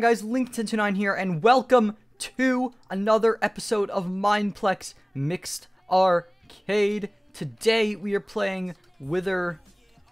1029 guys, Linky1029 here, and welcome to another episode of Mineplex Mixed Arcade. Today we are playing Wither,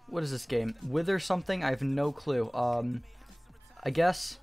what is this game? Wither something? I have no clue. Um, I guess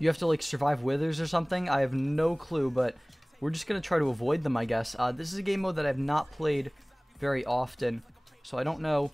you have to like survive withers or something. I have no clue, but we're just going to try to avoid them, I guess. Uh, this is a game mode that I've not played very often, so I don't know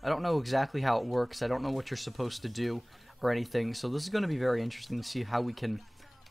I don't know exactly how it works. I don't know what you're supposed to do or anything. So this is going to be very interesting to see how we can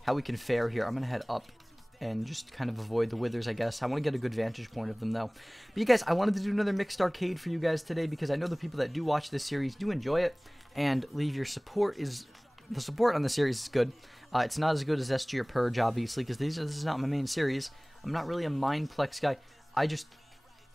how we can fare here. I'm going to head up and just kind of avoid the withers, I guess. I want to get a good vantage point of them, though. But you guys, I wanted to do another mixed arcade for you guys today because I know the people that do watch this series do enjoy it and leave your support is the support on the series is good. Uh, it's not as good as SG or Purge, obviously, because this is not my main series. I'm not really a Mineplex guy. I just...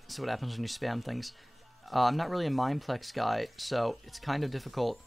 Is what happens when you spam things. Uh, I'm not really a Mineplex guy, so it's kind of difficult.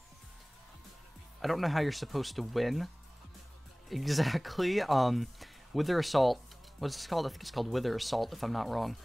I don't know how you're supposed to win exactly. Um, Wither Assault, what's this called? I think it's called Wither Assault, if I'm not wrong.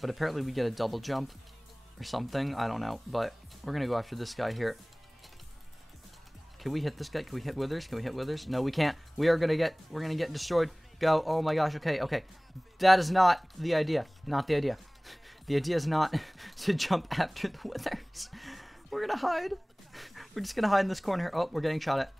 But apparently we get a double jump or something. I don't know, but we're going to go after this guy here. Can we hit this guy? Can we hit Withers? Can we hit Withers? No, we can't. We are going to get, we're going to get destroyed. Go. Oh my gosh. Okay, okay. That is not the idea. Not the idea. The idea is not to jump after the withers. We're gonna hide. We're just gonna hide in this corner. Oh, we're getting shot at.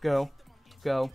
Go. Go.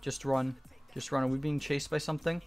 Just run. Just run. Are we being chased by something?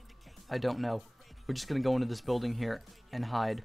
I don't know. We're just gonna go into this building here and hide.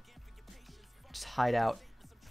Just hide out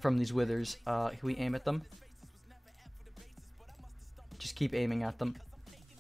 from these withers. Uh, can we aim at them? Just keep aiming at them.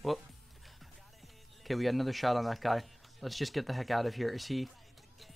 Whoop. Okay, we got another shot on that guy. Let's just get the heck out of here. Is he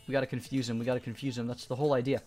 we gotta confuse him. We gotta confuse him. That's the whole idea.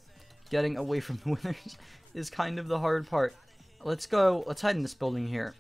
Getting away from the withers is kind of the hard part. Let's go. Let's hide in this building here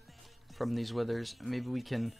from these withers. Maybe we can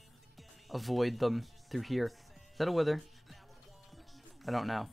avoid them through here. Is that a wither? I don't know.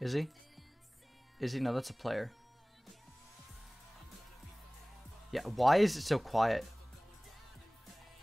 Is he? Is he? No, that's a player. Yeah, why is it so quiet?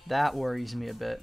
That worries me a bit.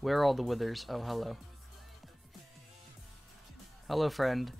Where are all the withers? Oh, hello. Hello, friend.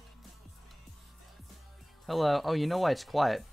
Hello. Oh, you know why it's quiet?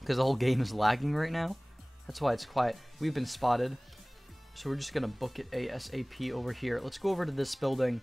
Because the whole game is lagging right now. That's why it's quiet. We've been spotted. So we're just going to book it ASAP over here. Let's go over to this building.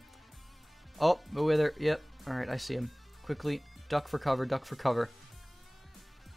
Oh, the wither. Yep. Alright, I see him. Quickly. Duck for cover, duck for cover.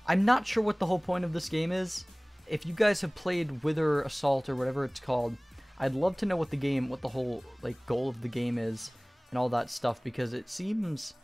I'm not sure what the whole point of this game is. If you guys have played Wither Assault or whatever it's called, I'd love to know what the game, what the whole like goal of the game is and all that stuff because it seems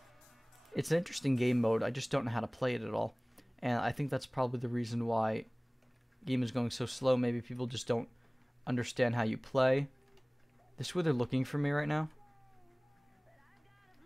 it's an interesting game mode. I just don't know how to play it at all. And I think that's probably the reason why game is going so slow. Maybe people just don't understand how you play. This is where they're looking for me right now.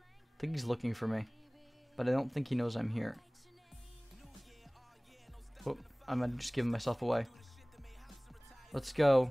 I think he's looking for me. But I don't think he knows I'm here. Oh, I'm just giving myself away. Let's go.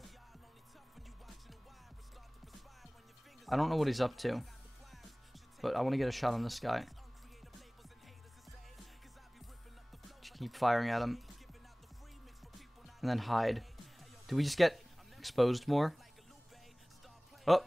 I don't know what he's up to. But I want to get a shot on this guy. Keep firing at him. And then hide. Do we just get exposed more? Oh.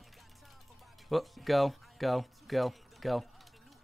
Oh, go, go, go, go.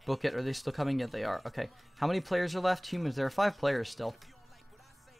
Book it. Are they still coming? Yet they are. Okay. How many players are left? Humans. There are five players still.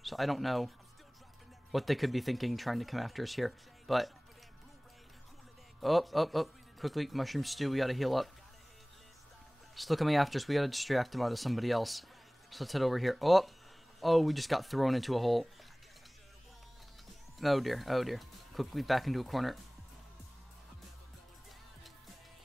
So I don't know what they could be thinking trying to come after us here. But... Oh, oh, oh. Quickly. Mushroom stew. We gotta heal up. Still coming after us. We gotta distract him out of somebody else. So let's head over here. Oh! Oh, we just got thrown into a hole. Oh dear. Oh dear. Quickly back into a corner.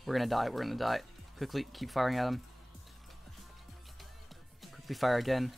We're gonna die. We're gonna die. Quickly, keep firing at him. Quickly fire again.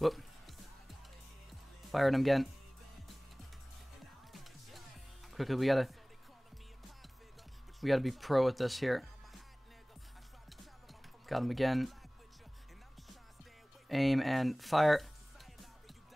Whoop. Fire at him again. Quickly, we gotta we gotta be pro at this here. Got him again. Aim and fire.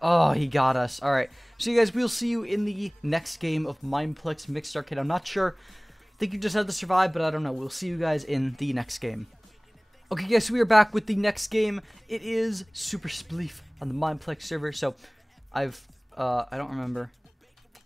Oh, he got us. Alright. So you guys, we'll see you in the next game of Mineplex Mixed Arcade. I'm not sure. I think you just had to survive, but I don't know. We'll see you guys in the next game. Okay, guys, so we are back with the next game. It is Super Spleef on the Mineplex server. So, I've, uh, I don't remember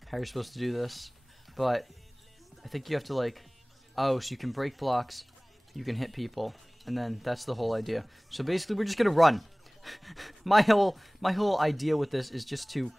how you're supposed to do this, but I think you have to, like, Oh, so you can break blocks, you can hit people, and then that's the whole idea. So basically, we're just gonna run. my whole my whole idea with this is just to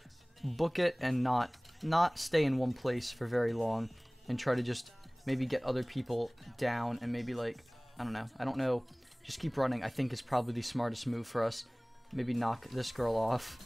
book it and not not stay in one place for very long, and try to just maybe get other people down and maybe like I don't know. I don't know. Just keep running. I think is probably the smartest move for us. Maybe knock this girl off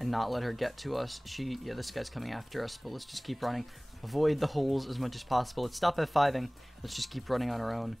and not let her get to us. She, yeah, this guy's coming after us, but let's just keep running. Avoid the holes as much as possible. Let's stop F5ing. Let's just keep running on our own.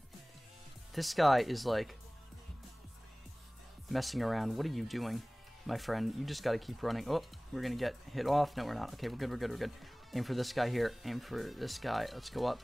This guy is like messing around. What are you doing, my friend? You just got to keep running. Oh, we're going to get hit off. No, we're not. Okay, we're good, we're good, we're good. Aim for this guy here. Aim for this guy. Let's go up.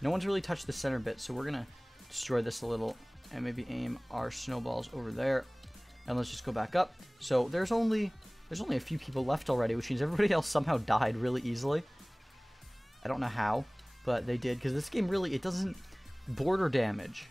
No one's really touched the center bit, so we're going to destroy this a little and maybe aim our snowballs over there. And let's just go back up. So there's only there's only a few people left already, which means everybody else somehow died really easily. I don't know how, but they did, because this game really, it doesn't border damage.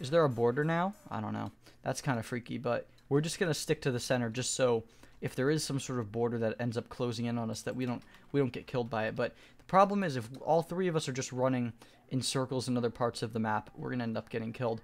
Is there a border now? I don't know. That's kind of freaky, but we're just going to stick to the center just so if there is some sort of border that ends up closing in on us that we don't we don't get killed by it. But the problem is if all three of us are just running in circles in other parts of the map, we're going to end up getting killed.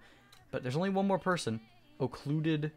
But there's only one more person. Occluded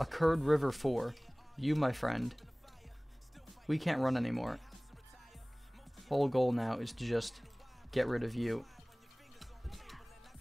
Occurred River 4. You, my friend. We can't run anymore. Whole goal now is to just get rid of you.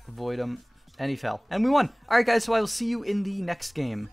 Avoid him. And he fell. And we won! Alright guys, so I will see you in the next game.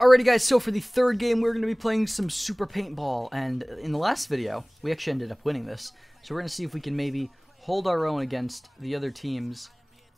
Alrighty guys, so for the third game, we're going to be playing some Super Paintball. And in the last video, we actually ended up winning this. So we're going to see if we can maybe hold our own against the other teams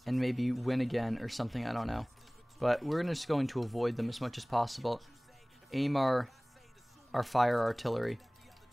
and maybe win again or something, I don't know. But we're just going to avoid them as much as possible. Aim our, our fire artillery.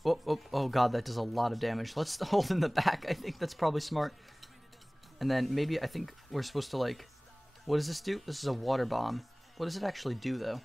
Oh, oh, oh god, that does a lot of damage. Let's hold in the back. I think that's probably smart. And then maybe I think we're supposed to like... What does this do? This is a water bomb. What does it actually do, though?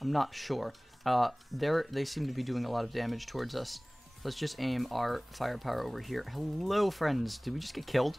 I'm not sure. Uh, they seem to be doing a lot of damage towards us. Let's just aim our firepower over here. Hello, friends. Did we just get killed?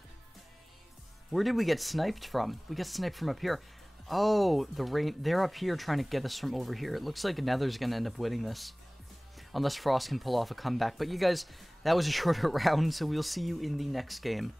Where did we get sniped from? We got sniped from up here. Oh, the rain. They're up here trying to get us from over here. It looks like Nether's going to end up winning this. Unless Frost can pull off a comeback. But you guys, that was a shorter round, so we'll see you in the next game.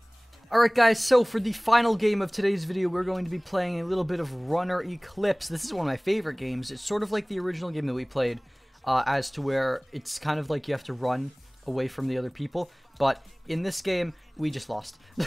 Alright guys, so for the final game of today's video, we're going to be playing a little bit of Runner Eclipse. This is one of my favorite games. It's sort of like the original game that we played, uh, as to where it's kind of like you have to run away from the other people. But in this game, we just lost.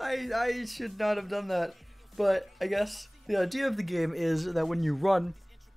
I, I should not have done that. But I guess the idea of the game is that when you run,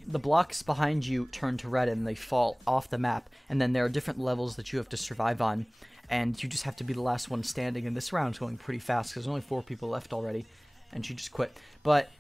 the blocks behind you turn to red and they fall off the map. And then there are different levels that you have to survive on. And you just have to be the last one standing. And this round's going pretty fast because there's only four people left already. And she just quit. But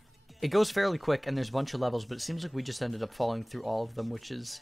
it goes fairly quick and there's a bunch of levels. But it seems like we just ended up falling through all of them, which is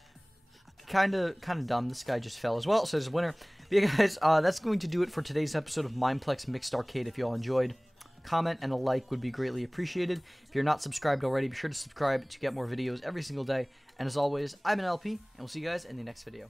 kind of kind of dumb. This guy just fell as well. So there's a winner. But yeah, guys, uh, that's going to do it for today's episode of Mineplex Mixed Arcade. If you all enjoyed, comment and a like would be greatly appreciated. If you're not subscribed already, be sure to subscribe to get more videos every single day. And as always, I'm an LP, and we'll see you guys in the next video.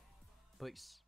Peace.